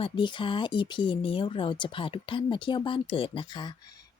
วัสดีค่ะ EP นี้เราจะพาทุกท่านมาเที่ยวบ้านเกิดนะคะ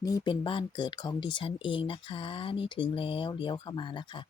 นี่เป็นบ้านเกิดของดิฉันเองนะคะ นี่ถึงแล้วเลี้ยวเข้ามาแล้วค่ะ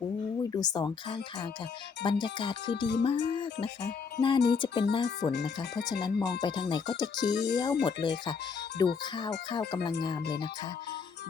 อุ้ยดูสองข้างทางค่ะ บรรยากาศคือดีมากนะคะ หน้านี้จะเป็นหน้าฝนนะคะ เพราะฉะนั้นมองไปทางไหนก็จะเขียวหมดเลยค่ะ ดูข้าวข้าวกำลังงามเลยนะคะ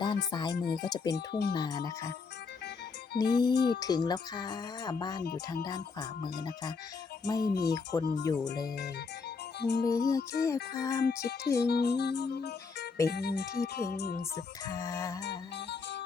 ด้านซ้ายมือก็จะเป็นทุ่งนานะคะ นี่ถึงแล้วค่ะ บ้านอยู่ทางด้านขวามือนะคะ ไม่มีคนอยู่เลย งเหลือแค่ความคิดถึง เป็นที่พึ่งสุดท้าย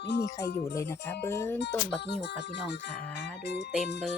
ไม่มีใครอยู่เลยนะคะ เบิ้งต้นบักนิวค่ะพี่น้องค่ะดูเต็มเล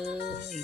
ย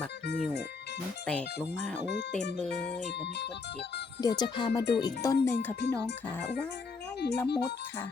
บักนิวมันแตกลงมาโอ้ยเต็มเลยผมมีคนเก็บ เดี๋ยวจะพามาดูอีกต้นหนึ่งค่ะพี่น้องค่ะว้ายละมดค่ะ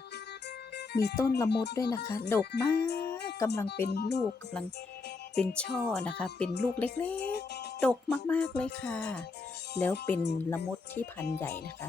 มีต้นละมดด้วยนะคะ ดกมากกำลังเป็นลูกกำลังเป็นช่อนะคะ เป็นลูกเล็ก ดกมากๆเลยค่ะ แล้วเป็นละมดที่พันใหญ่นะคะ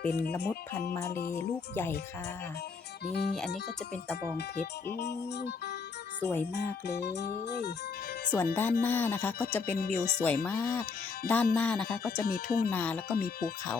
เป็นละมดพันมาเลลูกใหญ่ค่ะ นี่อันนี้ก็จะเป็นตะบองเพชรอู้ยสวยมากเลย ส่วนด้านหน้านะคะก็จะเป็นวิวสวยมาก ด้านหน้านะคะก็จะมีทุ่งนาแล้วก็มีภูเขา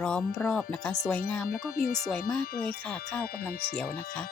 ล้อมรอบนะคะ สวยงามแล้วก็วิวสวยมากเลยค่ะ ข้าวกำลังเขียวนะคะ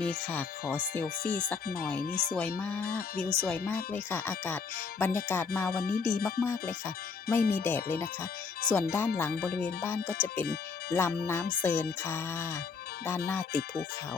นี่ค่ะขอเซลฟี่สักหน่อยนี่สวยมาก วิวสวยมากเลยค่ะ อากาศบรรยากาศมาวันนี้ดีมากๆเลยค่ะ ไม่มีแดดเลยนะคะ ส่วนด้านหลังบริเวณบ้านก็จะเป็นลำน้ำเซินค่ะ ด้านหน้าติดภูเขา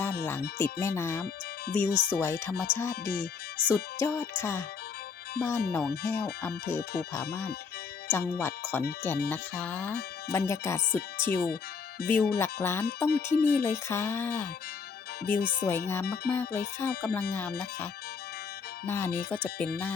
ด้านหลังติดแม่น้ำวิวสวยธรรมชาติดี สุดยอดค่ะ บ้านหนองแห้วอำเภอภูผาม่าน จังหวัดขอนแก่นนะคะ บรรยากาศสุดชิลวิวหลักล้านต้องที่นี่เลยค่ะ วิวสวยงามมาก ๆ เลยข้าวกำลังงามนะคะ หน้านี้ก็จะเป็นหน้า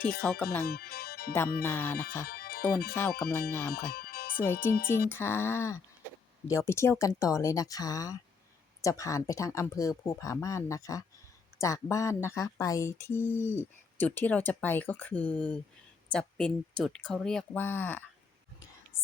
ที่เขากำลังดำนานะคะ ต้นข้าวกำลังงามค่ะ สวยจริง ๆ ค่ะ เดี๋ยวไปเที่ยวกันต่อเลยนะคะ จะผ่านไปทางอำเภอภูผาม่านนะคะ จากบ้านนะคะไปที่จุดที่เราจะไปก็คือ จะเป็นจุดเขาเรียกว่า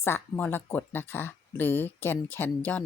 สะมรกตนะคะ หรือแกนแคนยอน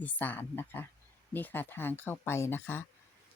อีสานนะคะ นี่ค่ะทางเข้าไปนะคะ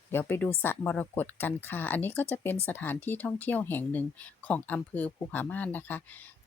เดี๋ยวไปดูสระมรกตกันค่ะ อันนี้ก็จะเป็นสถานที่ท่องเที่ยวแห่งหนึ่งของอำเภอภูผาม่านนะคะ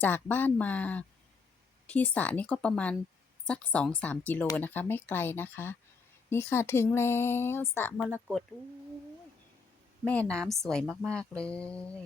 จากบ้านมาที่สระนี่ก็ประมาณสักสองสามกิโลนะคะ ไม่ไกลนะคะ นี่ค่ะถึงแล้วสระมรกตแม่น้ำสวยมากๆเลย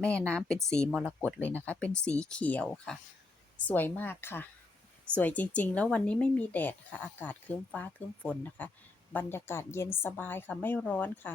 แม่น้ำเป็นสีมรกตเลยนะคะ เป็นสีเขียวค่ะ สวยมากค่ะ สวยจริง ๆ แล้ววันนี้ไม่มีแดดค่ะ อากาศครึ้มฟ้าครึ้มฝนนะคะ บรรยากาศเย็นสบายค่ะไม่ร้อนค่ะ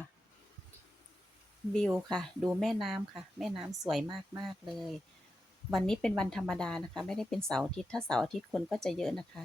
วิวค่ะ ดูแม่น้ำค่ะ แม่น้ำสวยมากๆเลย วันนี้เป็นวันธรรมดานะคะ ไม่ได้เป็นเสาร์อาทิตย์ถ้าเสาร์อาทิตย์คนก็จะเยอะนะคะ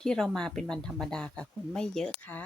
ที่เรามาเป็นวันธรรมดาค่ะ คนไม่เยอะค่ะ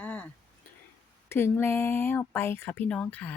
ถึงแล้วไปค่ะพี่น้องค่ะ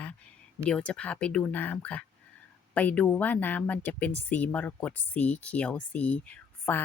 เดี๋ยวจะพาไปดูน้ำค่ะ ไปดูว่าน้ำมันจะเป็นสีมรกตสีเขียวสี ฟ้า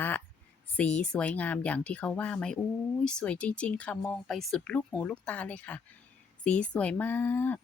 สีสวยงามอย่างที่เขาว่าไหมอุ้ยสวยจริง ๆ ค่ะ มองไปสุดลูกหูลูกตาเลยค่ะ สีสวยมาก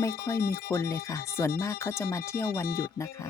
ไม่ค่อยมีคนเลยค่ะ ส่วนมากเขาจะมาเที่ยววันหยุดนะคะ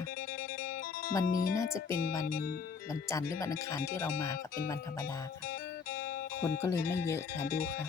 วันนี้น่าจะเป็นวันวันจันทร์หรือวันอังคารที่เรามาค่ะเป็นวันธรรมดาค่ะ คนก็เลยไม่เยอะค่ะดูค่ะ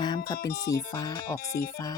น้ำค่ะเป็นสีฟ้าออกสีฟ้า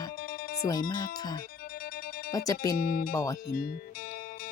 สวยมากค่ะ ก็จะเป็นบ่อหิน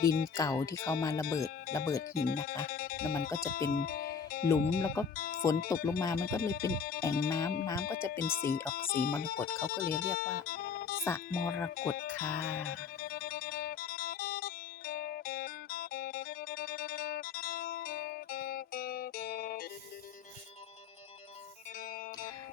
ดินเก่าที่เขามาระเบิดระเบิดหินนะคะ แล้วมันก็จะเป็นหลุมแล้วก็ฝนตกลงมามันก็เลยเป็นแอ่งน้ำน้ำก็จะเป็นสีออกสีมรกตเขาก็เลยเรียกว่า สะมรกตค่ะ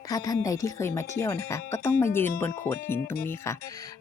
ถ้าท่านใดที่เคยมาเที่ยวนะคะ ก็ต้องมายืนบนโขดหินตรงนี้ค่ะ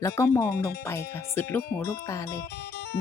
แล้วก็มองลงไปค่ะ สุดลูกหูลูกตาเลย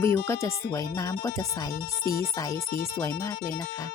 วิวก็จะสวยน้ำก็จะใส สีใส สีสวยมากเลยนะคะ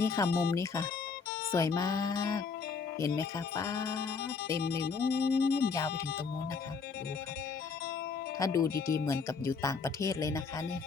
นี่ค่ะมุมนี้ค่ะ สวยมาก เห็นไหมคะป้าเต็มเลยนู้นยาวไปถึงตรงนู้นนะคะดูค่ะ ถ้าดูดีๆเหมือนกับอยู่ต่างประเทศเลยนะคะเนี่ย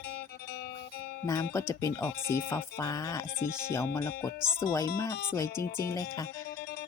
น้ำก็จะเป็นออกสีฟ้าฟ้า สีเขียวมรกตสวยมากสวยจริง ๆ เลยค่ะ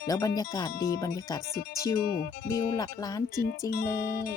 แล้วบรรยากาศดีบรรยากาศสุดชิลวิวหลักล้านจริง ๆ เลย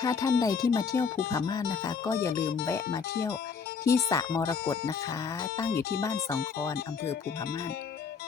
ถ้าท่านใดที่มาเที่ยวภูผาม่านนะคะ ก็อย่าลืมแวะมาเที่ยวที่สระมรกตนะคะ ตั้งอยู่ที่บ้านสองคอนอำเภอภูผาม่าน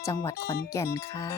จังหวัดขอนแก่นค่ะ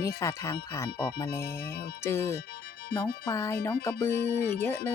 นี่ค่ะทางผ่านออกมาแล้ว เจอ น้องควายน้องกระบือ เยอะเล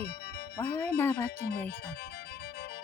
ย ว้ายน่ารักจังเลยค่ะ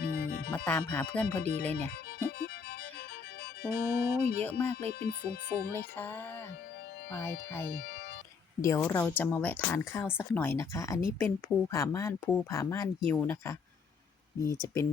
นี่มาตามหาเพื่อนพอดีเลยเนี่ย โอ้ยเยอะมากเลยเป็นฝูงๆเลยค่ะ ควายไทย เดี๋ยวเราจะมาแวะทานข้าวสักหน่อยนะคะ อันนี้เป็นภูผาม่านภูผาม่านฮิลนะคะนี่จะเป็น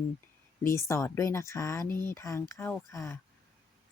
รีสอร์ทด้วยนะคะ นี่ทางเข้าค่ะ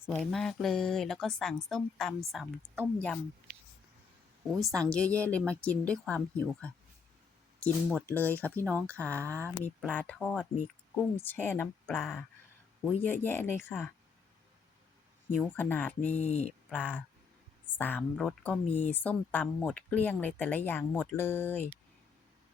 สวยมากเลย แล้วก็สั่งส้มตำสั่งต้มยำอุ้ยสั่งเยอะแยะเลยมากินด้วยความหิวค่ะ กินหมดเลยค่ะพี่น้องค่ะ มีปลาทอด มีกุ้งแช่น้ำปลา อุ้ยเยอะแยะเลยค่ะ หิวขนาดนี้ปลา สามรสก็มีส้มตำหมดเกลี้ยงเลยแต่ละอย่างหมดเลย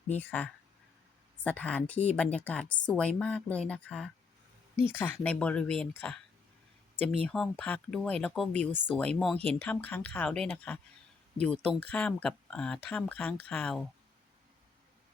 นี่ค่ะ สถานที่บรรยากาศสวยมากเลยนะคะ นี่ค่ะ ในบริเวณค่ะ จะมีห้องพักด้วยแล้วก็วิวสวยมองเห็นถ้ำค้างคาวด้วยนะคะ อยู่ตรงข้ามกับถ้ำค้างคาว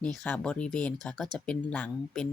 นี่ค่ะบริเวณค่ะก็จะเป็นหลังเป็น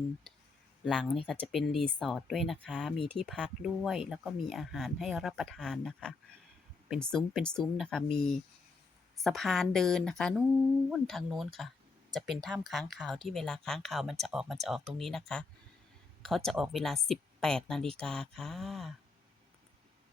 หลังนี่ค่ะจะเป็นรีสอร์ทด้วยนะคะ มีที่พักด้วย แล้วก็มีอาหารให้รับประทานนะคะ เป็นซุ้มเป็นซุ้มนะคะ มีสะพานเดินนะคะนู่นทางโน้นค่ะ จะเป็นถ้ำค้างคาวที่เวลาค้างคาวมันจะออกมันจะออกตรงนี้นะคะ เขาจะออกเวลา 18นาฬิกาค่ะ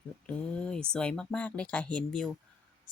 เยอะเลยสวยมากๆเลยค่ะเห็นวิว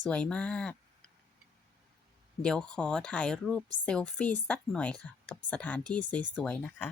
สวยมาก เดี๋ยวขอถ่ายรูปเซลฟี่สักหน่อยค่ะ กับสถานที่สวยๆนะคะ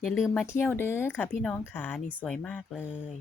อย่าลืมมาเที่ยวเด้อค่ะพี่น้องขานี่สวยมากเลย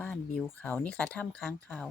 บ้านวิวเขานี่ค่ะถ้ำค้างคาว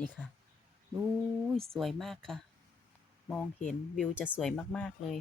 นี่ค่ะนู้ยสวยมากค่ะ มองเห็นวิวจะสวยมากๆเลย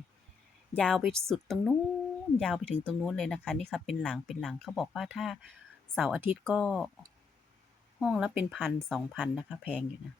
ยาวไปสุดตรงนู้นยาวไปถึงตรงนู้นเลยนะคะ นี่ค่ะเป็นหลังเป็นหลังเขาบอกว่าถ้าเสาร์อาทิตย์ก็ ห้องละเป็นพันสองพันนะคะ แพงอยู่นะ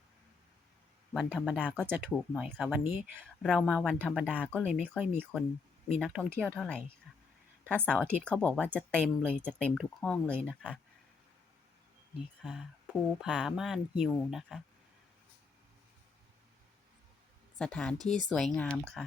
วันธรรมดาก็จะถูกหน่อยค่ะ วันนี้เรามาวันธรรมดาก็เลยไม่ค่อยมีคนมีนักท่องเที่ยวเท่าไหร่ค่ะ ถ้าเสาร์อาทิตย์เขาบอกว่าจะเต็มเลยจะเต็มทุกห้องเลยนะคะ นี่ค่ะ ภูผาม่านฮิวนะคะ สถานที่สวยงามค่ะ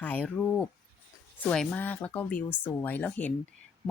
ถ่ายรูปสวยมากแล้วก็วิวสวยแล้วเห็น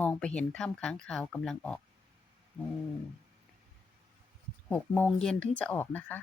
มองไปเห็นถ้ำค้างคาวกำลังออกหกโมงเย็นถึงจะออกนะคะ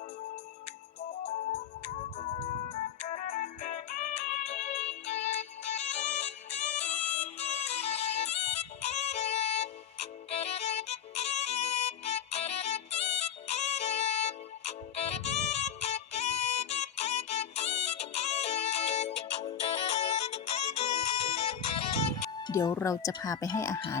เดี๋ยวเราจะพาไปให้อาหาร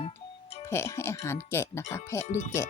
แพะให้อาหารแกะนะคะ แพะหรือแกะ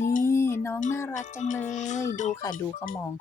นี่น้องน่ารักจังเลย ดูค่ะดูเขามอง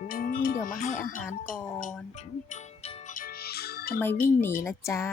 อุ้เดี๋ยวมาให้อาหารก่อนทำไมวิ่งหนีละจ๊ะ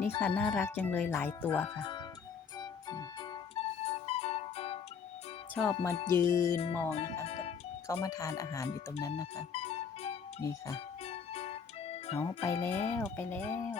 นี่ค่ะน่ารักจังเลยหลายตัวค่ะ ชอบมายืนมองนะคะเขามาทานอาหารอยู่ตรงนั้นนะคะ นี่ค่ะเอาไปแล้วไปแล้ว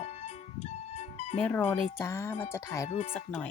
ไม่รอเลยจ้าว่าจะถ่ายรูปสักหน่อย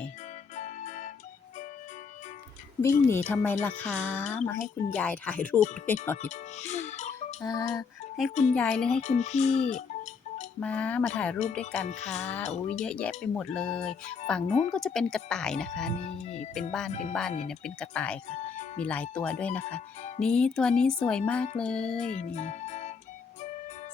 วิ่งหนีทำไมล่ะคะ มาให้คุณยายถ่ายรูปด้วยหน่อยอให้คุณยายหรือให้คุณพี่มามาถ่ายรูปด้วยกันค่ะอุ้ยเยอะแยะไปหมดเลย ฝั่งนู้นก็จะเป็นกระต่ายนะคะ นี่เป็นบ้านเป็นบ้านอยู่เนี่ยเป็นกระต่ายค่ะ มีหลายตัวด้วยนะคะ นี่ตัวนี้สวยมากเลยนี่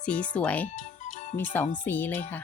สีสวย มีสองสีเลยค่ะ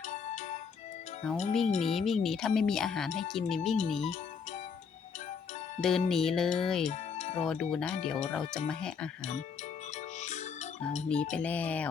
เอาวิ่งหนีวิ่งหนีถ้าไม่มีอาหารให้กินนี่วิ่งหนีเดินหนีเลย รอดูนะ เดี๋ยวเราจะมาให้อาหารเอาหนีไปแล้ว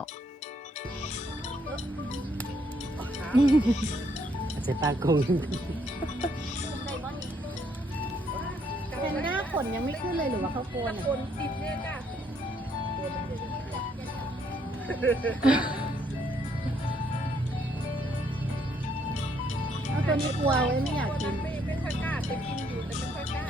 เซปากุงแพนด้าขนยังไม่ขึ้นเลยหรือว่าเขาโกนอะคนติดเนี่ยจ้ะ ตัวนี้กลัวไว้ไม่อยากกินไม่ไม่ค่อยกล้าจะกินอยู่แต่ไม่ค่อยกล้า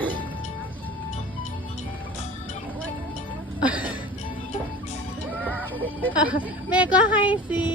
แม่ก็ให้สิ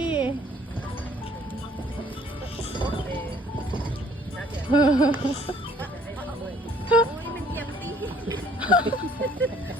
โอ้ยมันเหยียบตีน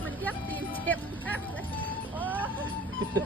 มันเหยียบตีนเจ็บมากเลยโอ้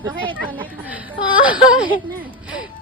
ก็ให้ตัวเล็กหน่อยโอ้ยน่ะ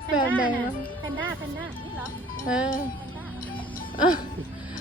แบบไหนน่ะวะแพนด้าแพนด้านี่ เหรอเออเออ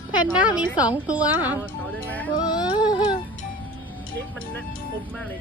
แพนด้ามีสองตัวค่ะต่อได้ไหมเออลิฟต์มันนะคมมากเลย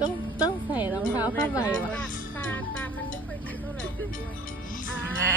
ต้องต้องใส่รองเท้าผ้าใบวะตาตาตามันไม่ค่อยดีเท่าไหร่เลยอ่า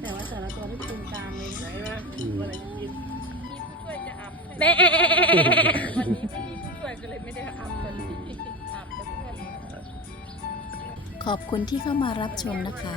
แต่ว่าแต่ละตัวที่ตรงกลางเลยไหนนะวะอะไรกินมีผู้ช่วยจะอาบให้วันนี้ไม่มีผู้ช่วยก็เลยไม่ได้อาบกันอ ขอบคุณที่เข้ามารับชมนะคะ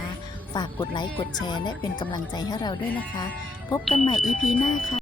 ฝากกดไลค์ กดแชร์ และเป็นกำลังใจให้เราด้วยนะคะ พบกันใหม่ EP หน้าค่ะ